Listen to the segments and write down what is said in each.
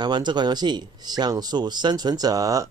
来玩这款游戏《像素生存者》。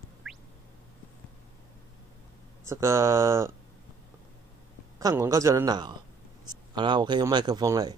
这个看广告就能拿哦。好啦，我可以用麦克风嘞。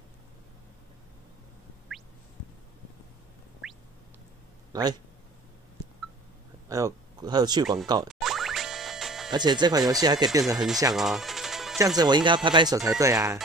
来，还有还有去广告，而且这款游戏还可以变成横向哦。这样子我应该要拍拍手才对啊。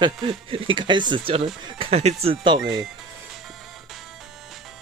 一开始就能开自动哎，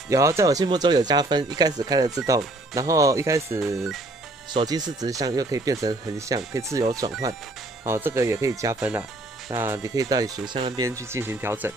有在我心目中有加分。一开始开了自动，然后一开始手机是直向，又可以变成横向，可以自由转换。哦，这个也可以加分啦。那你可以到选项那边去进行调整。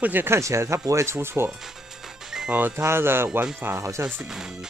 目前看起来它不会出错。哦，它的玩法好像是以。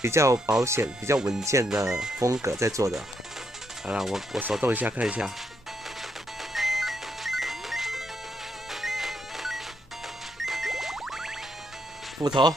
比较保险、比较稳健的风格在做的。好了，我我手动一下看一下。斧头。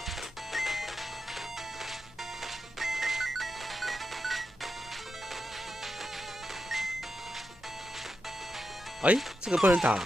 哎，这个不能打。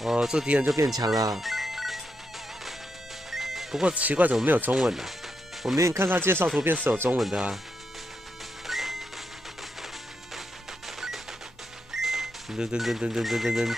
哦，这敌人就变强了。不过奇怪，怎么没有中文呢？我明明看他介绍图片是有中文的啊！噔噔噔噔噔噔噔噔噔！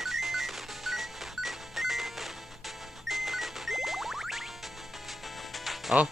好，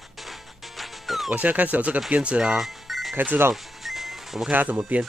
我我现在开始有这个鞭子啦，开自动，我们看它怎么编。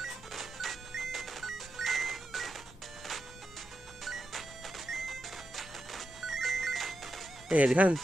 哎，你看。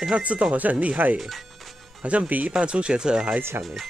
它自动好像很厉害耶，好像比一般初学者还强哎！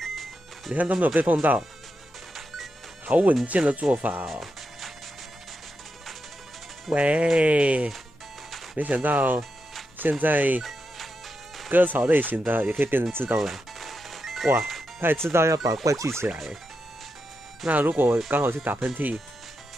你看都没有被碰到，好稳健的做法哦。喂，没想到现在割草类型的也可以变成自动了，哇！它还知道要把怪聚起来。那如果刚好去打喷嚏，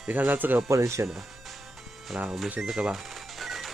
你看它这个不能选了。好啦，我们选这个吧，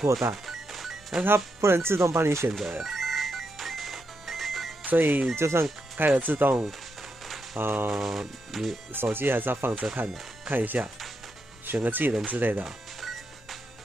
扩大。但它不能自动帮你选择，所以就算开了自动，呃，你手机还是要放着看的，看一下，选个技能之类的。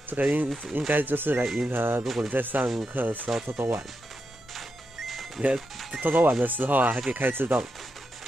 这个应应该就是来迎合，如果你在上课的时候偷偷玩，你偷偷玩的时候啊，还可以开自动。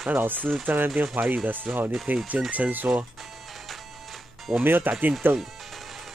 那老师在那边怀疑的时候，你可以坚称说我没有打电动，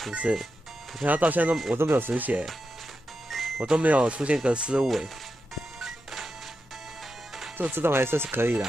是不是？你看他到现在我都没有神血。我都没有出现个失误诶，这自动还算是可以的，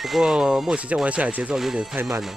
不过目前这样玩下来节奏有点太慢了。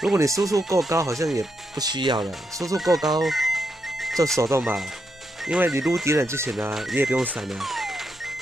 如果你输出够高，好像也不需要了。输出够高，就手动吧，因为你撸敌人之前呢，你也不用闪了。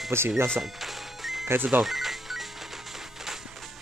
不行，要闪，开自动。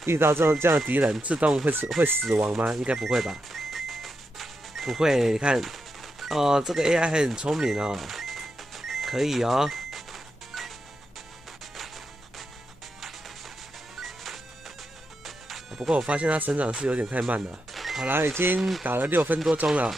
遇到这种这样的敌人，自动会死会死亡吗？应该不会吧？不会，你看。哦，这个 AI 还很聪明哦，可以哦。不过我发现它成长是有点太慢了。好啦，已经打了六分多钟了，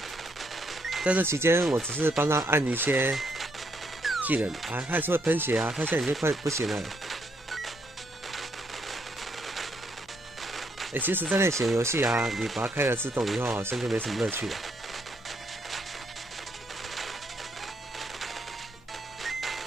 在这期间我只是帮他按一些技能啊，他还是会喷血啊，他现在已经快不行了。哎，其实这类型游戏啊，你把它开了自动以后，好像就没什么乐趣了。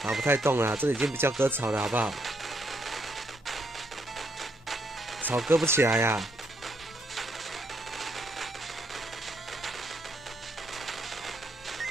打不太动了，这已经不叫割草了，好不好？草割不起来呀！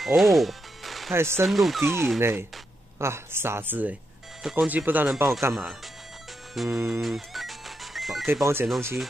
哦，太深入敌营嘞！啊，傻子哎，这攻击不知道能帮我干嘛？嗯，可以帮我捡东西。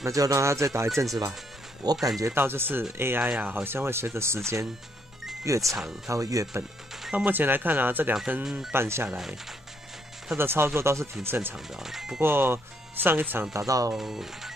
那就让他再打一阵子吧。我感觉到就是 AI 啊，好像会随着时间越长，它会越笨。到目前来看啊，这两分半下来，它的操作倒是挺正常的啊。不过上一场打到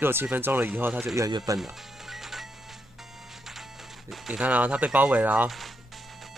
六七分钟了以后，它就越来越笨了。你看啊，它被包围了啊，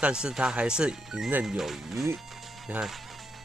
但是它还是游刃有余。你看，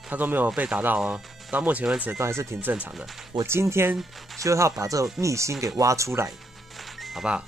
它都没有被打到哦。到目前为止都还是挺正常的。我今天就要把这个秘辛给挖出来。好不好？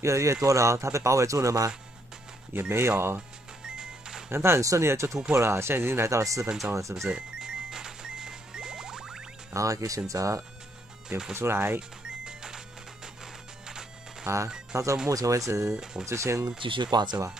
越来越多了哦，他被包围住了吗？也没有。那他很顺利的就突破了，现在已经来到了四分钟了，是不是？然后可以选择点浮出来。啊，到这目前为止，我们就先继续挂着吧。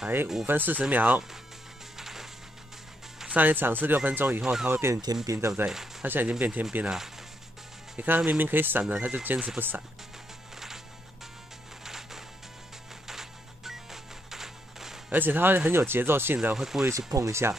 哎，五分四十秒。上一场是六分钟以后，他会变天兵，对不对？他现在已经变天兵了。你看他明明可以闪的，他就坚持不闪。而且他很有节奏性的，会故意去碰一下。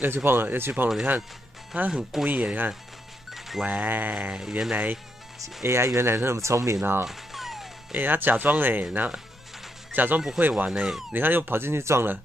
又去碰了，又去碰了。你看，他很故意。你看，喂，原来 AI 原来是那么聪明哦。哎，他假装哎，然后假装不会玩哎。你看，又跑进去撞了。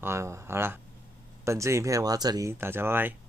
哎呦，好了，本集影片玩到这里，大家拜拜。